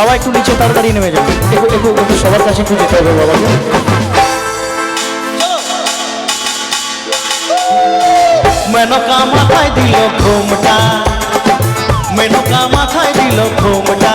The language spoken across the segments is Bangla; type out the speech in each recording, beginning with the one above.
বাবা একটু নিচে তাড়াতাড়ি নেমে যাবে একটু একটু একটু সবার কাছে একটু যেতে হবে বাবাকে। মেনকা মাথায় দিল ঘুমটা, মেনকা মাথায় দিল ঘুমটা।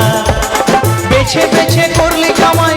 বেছে বেছে করলি জামাই,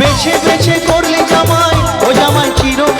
বেছে বেছে করলি জামাই, ও জামাই চিরকালের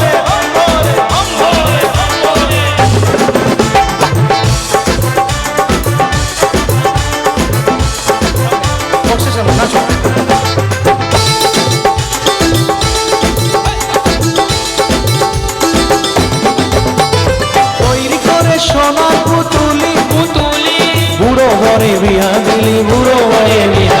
বরে বিয়া দিলি বুড়ো বরে বিয়া।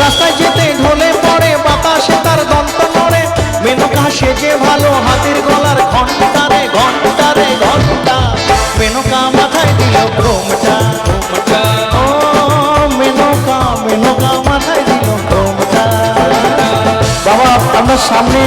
রাস্তায় যেতে ঢলে পড়ে বাতাসে তার দন্ত নড়ে। মেনকা সেজে ভালো হাতির গলার ঘণ্টা রে ঘণ্টা রে ঘণ্টা। মেনকা মাথায় দিল ঘোমটা। ও মেনকা মেনকা মাথায় দিল ঘোমটা। বাবা আপনার সামনে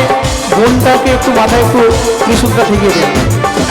বোনটাকে একটু মাথায় একটু ত্রিশুলটা ঠেকিয়ে দিন।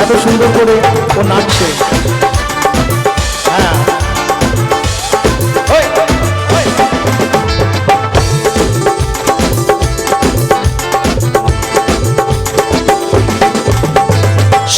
এত সুন্দর করে ও নাচছে। হ্যাঁ।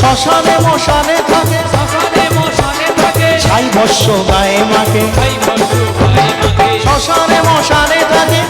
শ্মশানে মশানে থাকে। শ্মশানে মশানে থাকে ছাই ভস্য গায়ে মাকে ভাই বসু ভাই মাকে শ্মশানে মশানে থাকে।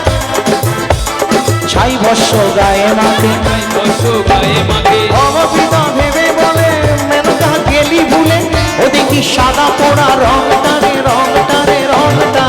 ছাই ভস্য গায়ে মাকে ভাই বসু গায়ে মাকে ভগবিতা ভেবে বলে, মেনকা গেলি ভুলে। ও দেখি সাদা পোড়া রংটা রে রংটা রে, রংটা।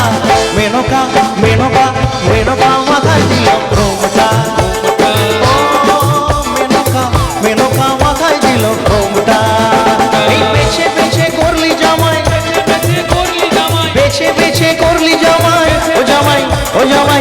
মেনকা মেনকা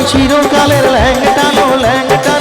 চিরকালের ল্যাংটা লো ল্যাংটা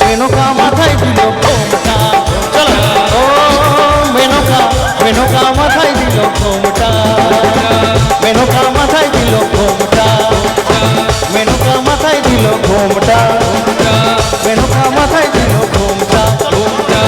মেনকা মাথায় দিল ঘোমটা। ও, মেনকা মেনকা মাথায় দিল ঘোমটা। মেনকা মাথায় দিল ঘোমটা। মেনকা মাথায় দিল ঘোমটা। মেনকা মাথায় দিল ঘোমটা। ঘুমটা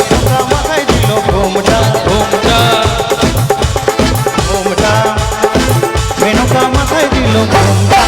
মেনকা মাথায় দিল ঘোমটা ঘুমটা। ঘোমটা। মেনকা মাথায় দিল ঘোমটা।